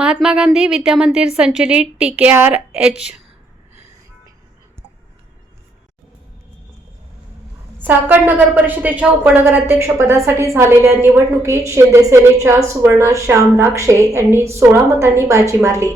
महात्मा गांधी विद्यामंदिर संचलित T K R H. Sakad नगर परिषदेच्या उपनगराध्यक्षपदासाठी झालेल्या निवडणुकीत शिंदे सेनेच्या सुवर्णा श्याम राक्षे यांनी सोळा मतांनी बाजी मारली.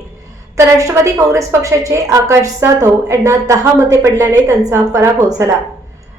तर राष्ट्रवादी काँग्रेस पक्षाचे आकाश जाधव यांना दहा मते पडल्याने त्यांचा पराभव झाला.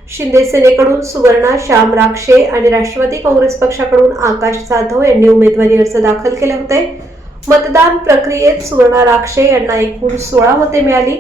शिंदे सेनेकडून सुवर्णा श्याम राक्षे आणि राष्ट्रवादी काँग्रेस पक्षाकडून आकाश जाधव यांनी उमेदवारी अर्ज दाखल केले होते. मतदान प्रक्रियेत सुवर्णा राक्षे यांना एकूण सोळा मते मिळाली.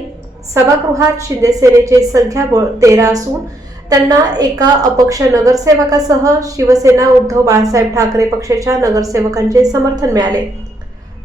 सभागृहात शिंदेसेनेचे संख्याबळ तेरा असून त्यांना एका अपक्ष नगरसेवकासह शिवसेना उद्धव बाळासाहेब ठाकरे पक्षाच्या नगरसेवकांचे समर्थन मिळाले.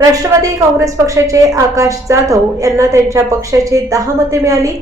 राष्ट्रवादी काँग्रेस पक्षाचे आकाश जाधव यांना त्यांच्या पक्षाची दहा मते मिळाली.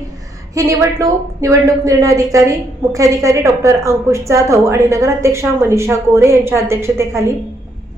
ही निवडणूक निवडणूक निर्णय अधिकारी मुख्याधिकारी डॉक्टर अंकुश जाधव आणि नगराध्यक्षा मनीषा गोरे यांच्या अध्यक्षतेखाली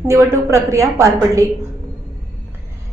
निवडणूक प्रक्रिया पार पडली.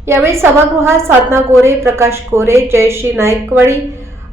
यावेळी सभागृहात साधना गोरे प्रकाश गोरे जयश्री नायकवाडी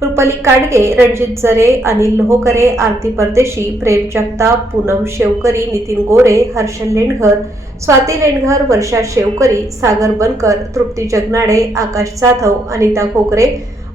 रुपाली काडगे रणजित जरे अनिल लोहकरे आरती परदेशी प्रेम जगताप पूनम शेवकरी नितीन गोरे हर्षल लेंडघर स्वाती लेंडघर वर्षा शेवकरी सागर बनकर तृप्ती जगनाडे आकाश जाधव अनिता खोकरे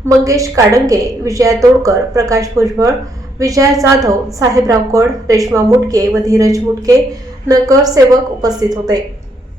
मंगेश काडंगे विजया तोडकर प्रकाश भुजबळ विजया जाधव साहेबराव कड रेश्मा मुटके व धीरज मुटके नगरसेवक उपस्थित होते.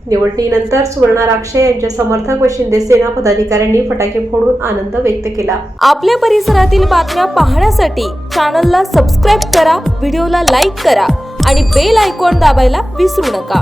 निवडणुकीनंतर सुवर्णा राक्षे यांच्या समर्थक व शिंदे सेना पदाधिकाऱ्यांनी फटाके फोडून आनंद व्यक्त केला. आपल्या परिसरातील बातम्या पाहण्यासाठी चॅनलला सबस्क्राईब करा व्हिडिओला लाईक करा आणि बेल आयकॉन दाबायला विसरू नका.